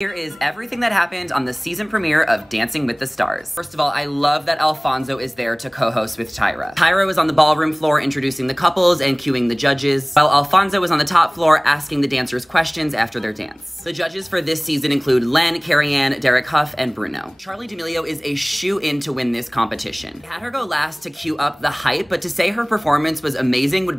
Here is everything that happened on the season premiere of Dancing with the Stars. First of all, I love that Alfonso is there to co-host with Tyra. Tyra was on the ballroom floor introducing the couples and cueing the judges, while Alfonso was on the top floor asking the dancers questions after their dance. The judges for this season include Len, Carrie-Anne, Derek Hough, and Bruno. Charli D'Amelio is a shoe-in to win this competition. I had her go last to cue up the hype, but to say her performance was amazing would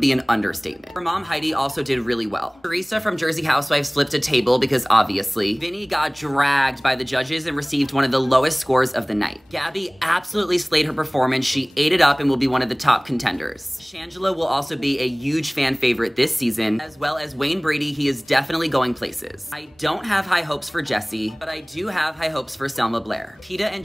be an understatement. Her mom Heidi also did really well. Teresa from Jersey Housewives flipped a table because obviously, Vinny got dragged by the judges and received one of the lowest scores of the night. Gabby absolutely slayed her performance. She ate it up and will be one of the top contenders. Shangela will also be a huge fan favorite this season, as well as Wayne Brady. He is definitely going places. I don't have high hopes for Jessie, but I do have high hopes for Selma Blair. Peta and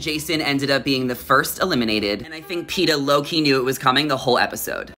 Jason ended up being the first eliminated, and I think Peta low-key knew it was coming the whole episode.